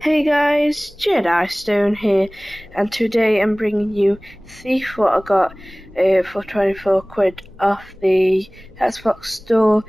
guys, Jedi Stone here, and today I'm bringing you Thief what I got uh, for 24 quid off the Xbox store.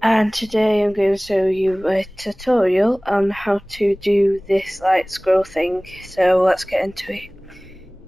And today I'm going to show you a tutorial on how to do this light scroll thing. So let's get into it.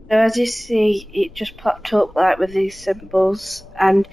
So as you see, it just popped up like with these symbols, and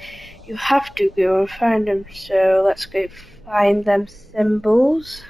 you have to go and find them. So let's go find them symbols.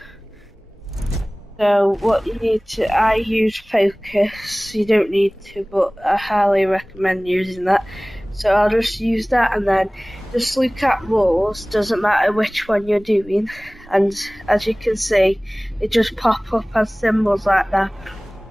So what you need to, I use focus, you don't need to, but I highly recommend using that. So I'll just use that and then just look at walls, doesn't matter which one you're doing. And as you can see, it just pop up as symbols like that.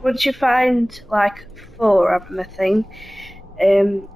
Once you find like four of them, I think, um,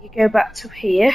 you go back to here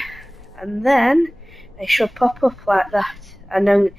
and then they should pop up like that. And then,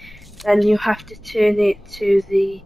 then you have to turn it to the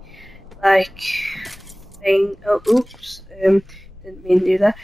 like thing. Oh, oops, um, didn't mean to do that.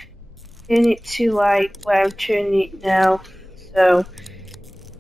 Turn it to like where I'm turning it now. So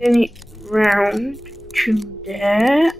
turn it round to there.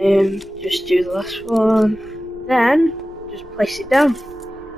And um, just do the last one. Then just place it down,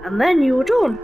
and then you're done.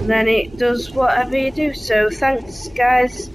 And then it does whatever you do. So thanks, guys.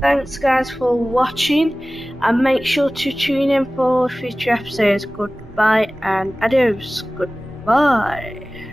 Thanks, guys, for watching and make sure to tune in for future episodes. Goodbye and adios. Goodbye.